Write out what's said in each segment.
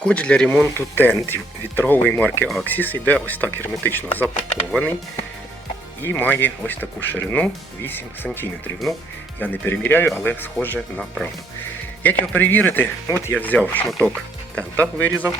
Скотч для ремонту тентів від торгової марки Axis йде ось так герметично запакований і має ось таку ширину 8 см. Ну, я не переміряю, але схоже на правду. Як його перевірити? От я взяв шматок тента, вирізав.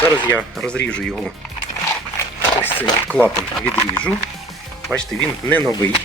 Зараз я розріжу його. Ось цей клапан відріжу. Бачите, він не новий.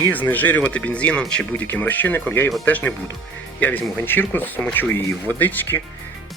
І знежирювати бензином чи будь-яким розчинником я його теж не буду. Я візьму ганчірку, замочу її в водички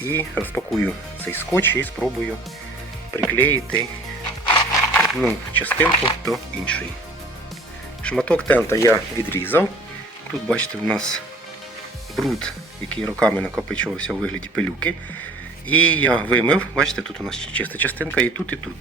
і розпакую цей скотч і спробую приклеїти одну частинку до іншої. Шматок тента я відрізав. Тут, бачите, у нас бруд, який роками накопичувався у вигляді пилюки. І я вимив, бачите, тут у нас чиста частинка і тут, і тут.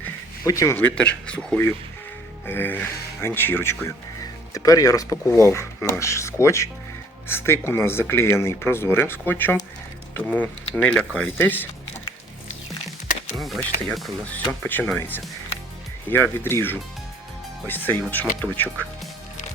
Потім витер сухою е, ганчірочкою. Тепер я розпакував наш скотч. Стик у нас заклеєний прозорим скотчем, тому не лякайтесь. Ну, бачите, як у нас все починається. Я відріжу ось цей от шматочок,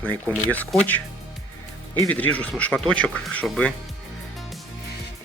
на якому є скотч, і відріжу шматочок, щоб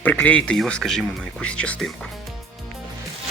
приклеїти його, скажімо, на якусь частинку.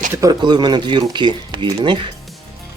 І тепер, коли в мене дві руки вільних,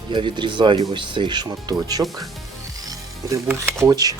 я відрізаю ось цей шматочок, де був скотч,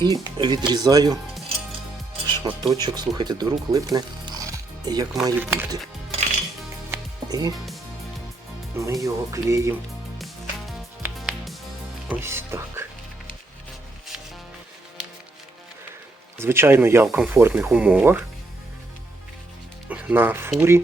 і відрізаю шматочок, слухайте, до рук липне, як має бути. І ми його клеїмо ось так. Звичайно, я в комфортних умовах. На фурі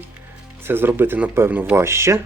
це зробити, напевно, важче,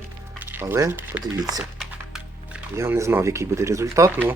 але подивіться. Я не знав, який буде результат, але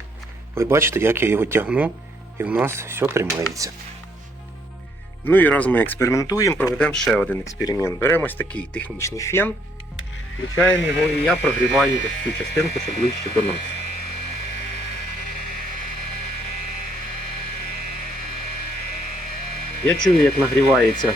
ви бачите, як я його тягну, і в нас все тримається. Ну і раз ми експериментуємо, проведемо ще один експеримент. Беремо ось такий технічний фен, включаємо його і я прогріваю ось цю частинку, щоб ближче до нас. Я чую, як нагрівається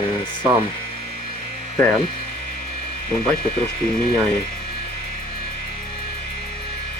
е, сам тент. Бачите, трошки міняє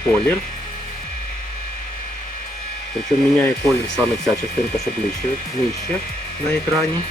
колір. Причому міняє колір саме ця частинка, що ближче, нижче на екрані.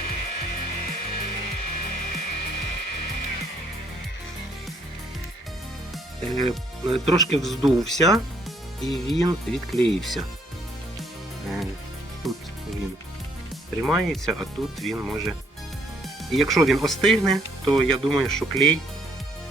Е, е, Трошки вздувся і він відклеївся. Е, Тут він тримається, а тут він може. І якщо він остигне, то я думаю, що клей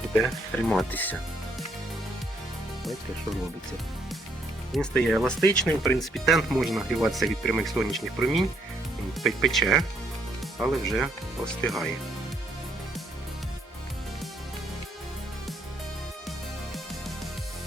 буде триматися. Бачите, що робиться. Він стає еластичним, в принципі, тент може нагріватися від прямих сонячних промінь, він пече, але вже остигає.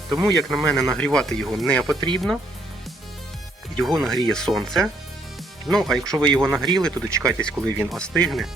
Тому, як на мене, нагрівати його не потрібно. Його нагріє сонце. Ну, а якщо ви його нагріли, то дочекайтесь, коли він остигне.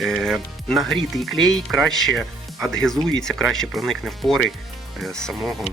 Е, нагрітий клей краще адгезується, краще проникне в пори е, самого,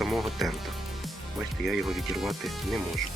самого тента. Бачите, я його відірвати не можу.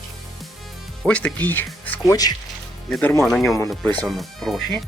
Ось такий скотч. Недарма на ньому написано профі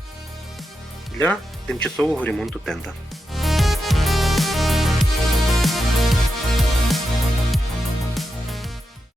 для тимчасового ремонту тента.